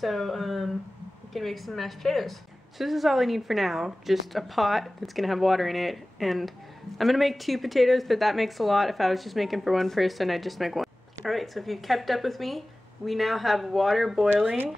So, um, we can make some mashed potatoes. So this is all I need for now. Just a pot that's gonna have water in it. And I'm gonna make two potatoes, but that makes a lot. If I was just making for one person, I'd just make one. Alright, so if you kept up with me, we now have water boiling.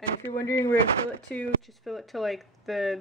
And if you're wondering where to fill it to, just fill it to like the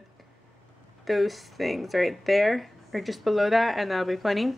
those things right there or just below that and that'll be plenty.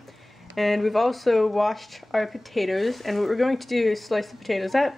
And we've also washed our potatoes and what we're going to do is slice the potatoes up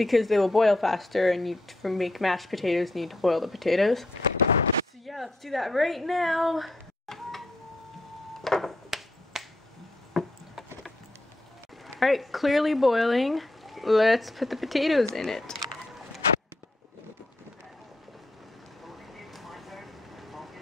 because they will boil faster and you to make mashed potatoes you need to boil the potatoes. So yeah, let's do that right now. Alright, clearly boiling. Let's put the potatoes in it.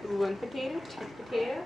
One potato, two potato.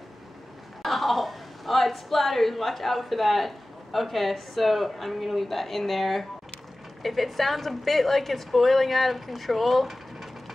Oh, oh, it splatters. Watch out for that. Okay, so I'm gonna leave that in there. If it sounds a bit like it's boiling out of control,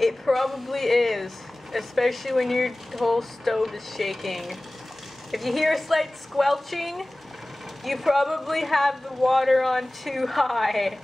it probably is, especially when your whole stove is shaking. If you hear a slight squelching, you probably have the water on too high.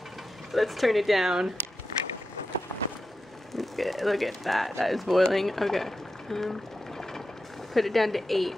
Let's turn it down. Look at, look at that, that is boiling. Okay. Um, put it down to 8.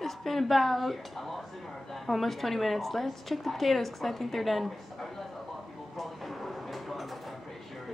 It's been about almost 20 minutes. Let's check the potatoes because I think they're done.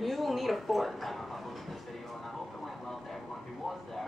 You will need a fork.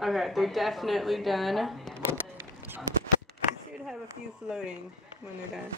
Okay, they're definitely done. You should have a few floating when they're done.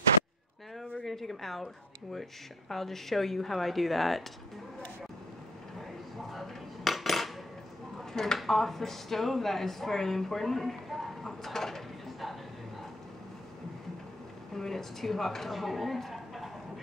Now we're going to take them out, which I'll just show you how I do that. turn off the stove, that is fairly important. top. And when it's too hot to hold,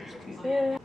just do this.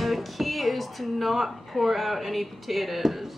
The key is to not pour out any potatoes.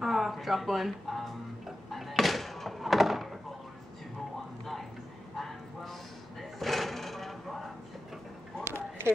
Ah, drop one.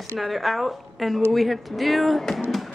So now they're out, and what we have to do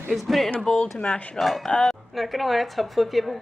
is put it in a bowl to mash it all up. Not gonna lie, it's helpful if you have a,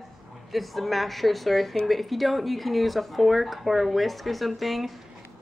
this is a masher sort of thing, but if you don't, you can use a fork or a whisk or something.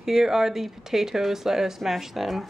Here are the potatoes, let us mash them.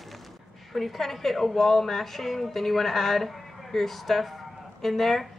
When you kind of hit a wall mashing, then you want to add your stuff in there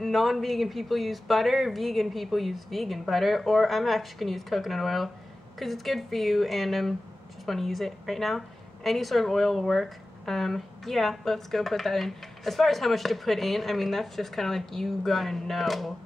non-vegan people use butter, vegan people use vegan butter, or I'm actually going to use coconut oil because it's good for you and I um, just want to use it right now. Any sort of oil will work. Um, yeah, let's go put that in. As far as how much to put in, I mean, that's just kind of like you gotta know.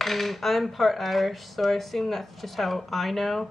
I mean, I'm part Irish, so I assume that's just how I know.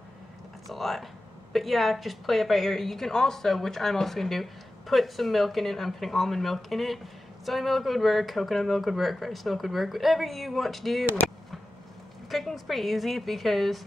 That's a lot. But yeah, just play it by ear. You can also, which I'm also to do, put some milk in it. I'm putting almond milk in it soy milk would work, coconut milk would work, rice milk would work, whatever you want to do. Cooking's pretty easy because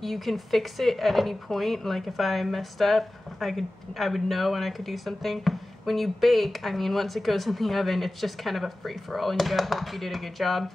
you can fix it at any point. Like if I messed up, I could I would know and I could do something. When you bake, I mean once it goes in the oven, it's just kind of a free for all and you gotta hope you did a good job.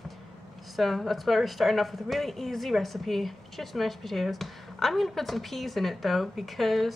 So that's why we're starting off with a really easy recipe, just mashed potatoes. I'm gonna put some peas in it though because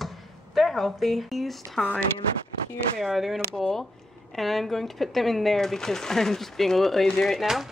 they're healthy. Peas time. Here they are, they're in a bowl and I'm going to put them in there because I'm just being a little lazy right now.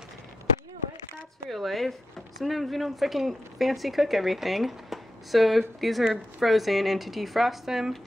You know what? That's real life. Sometimes we don't freaking fancy cook everything. So these are frozen, and to defrost them,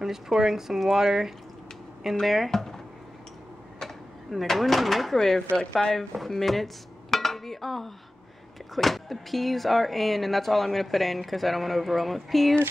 I'm just pouring some water in there. And they're going in the microwave for like five minutes, maybe. Oh, get clean. The peas are in, and that's all I'm to put in because I don't want to overwhelm with peas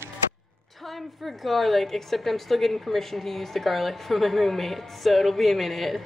time for garlic, except I'm still getting permission to use the garlic from my roommate, so it'll be a minute.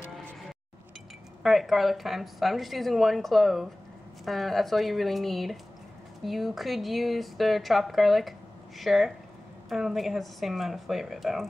Alright, garlic time. So I'm just using one clove. Uh, that's all you really need. You could use the chopped garlic, sure. I don't think it has the same amount of flavor though.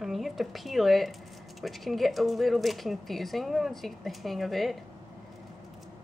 And you have to peel it, which can get a little bit confusing once you get the hang of it.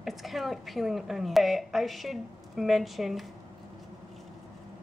It's kind of like peeling an onion. Okay, I should mention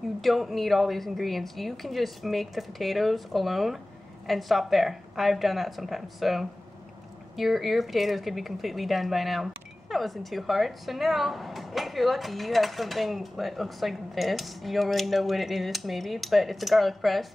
you don't need all these ingredients. You can just make the potatoes alone and stop there. I've done that sometimes. So your, your potatoes could be completely done by now. That wasn't too hard. So now, if you're lucky, you have something that looks like this. You don't really know what it is, maybe, but it's a garlic press.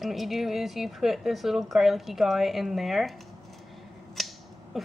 And what you do is you put this little garlicky guy in there. Oof.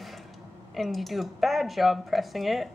And you do a bad job pressing it.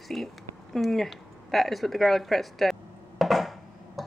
See, that is what the garlic press does.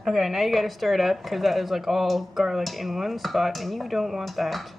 Okay, now you gotta stir it up because that is like all garlic in one spot and you don't want that.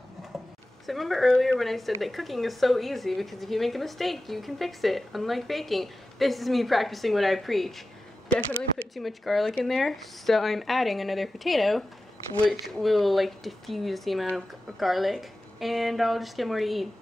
So remember earlier when I said that cooking is so easy because if you make a mistake, you can fix it, unlike baking. This is me practicing what I preach. Definitely put too much garlic in there, so I'm adding another potato, which will like diffuse the amount of garlic, and I'll just get more to eat.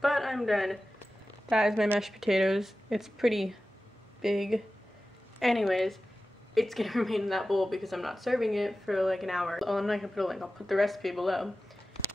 But I'm done. That is my mashed potatoes. It's pretty big. Anyways, it's gonna remain in that bowl because I'm not serving it for like an hour. Oh, I'm not gonna put a link, I'll put the recipe below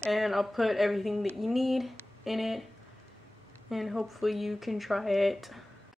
and I'll put everything that you need in it and hopefully you can try it